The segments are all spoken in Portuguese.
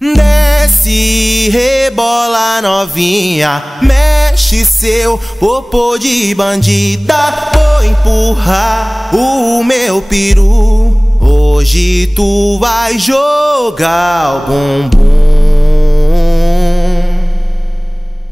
Desce, rebola novinha, mexe seu popô de bandida. Vou empurrar o meu peru. Hoje tu vai jogar o bumbum.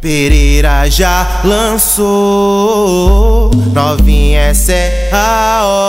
Pereira já lançou, novinha, essa é a hora.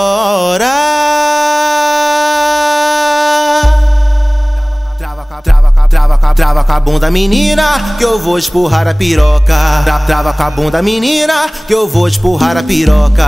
Trava, trava, trava com a bunda menina que eu vou espurrar a piroca. Tra, trava com a bunda menina que eu vou espurrar a piroca.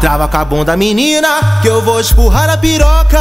Trava com a bunda menina que eu vou espurrar a piroca.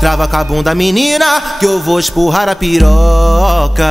Trava com a bunda menina que eu vou espurrar a piroca.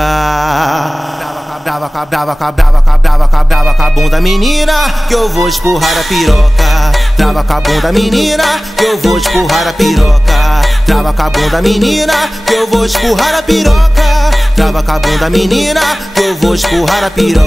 Brava, brava, brava, brava, brava, brava com a bunda menina que eu vou espurrar a piroca. Trava com a bunda menina que eu vou espurrar a piroca. Trava com a bunda menina que eu vou espurrar a piroca. Trava com a bunda menina que eu vou espurrar a piroca.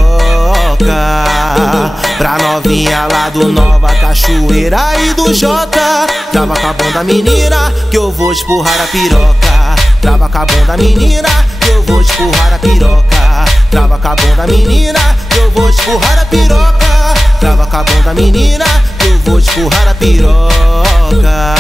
Pra novinha lá do Nova Cachoeira e do Jota Trava com a bunda menina que eu vou espurrar a piroca. Trava com a bunda menina que eu vou espurrar a piroca. Trava com a bunda menina que eu vou espurrar a piroca. Trava com a bunda menina que eu vou espurrar a piroca.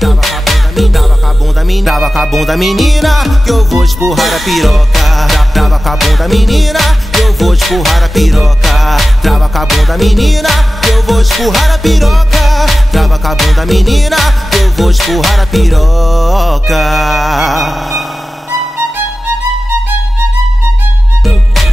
Trava com a bunda menina Trava com a bunda menina que eu escurrar a piroca. Trava com a bunda menina Eu vou espurrar a piroca. Trava com a bunda menina Eu vou espurrar a piroca. Trava com a bunda menina Eu vou espurrar a piroca.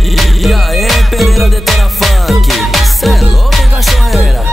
E aí Pereira detona funk? Cê é louco hein cachorreira?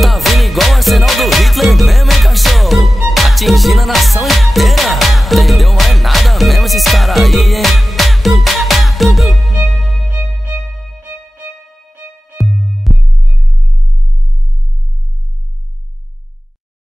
Tá vindo igual o arsenal do Hitler mesmo hein cachorro? Atingindo a nação inteira. Entendeu?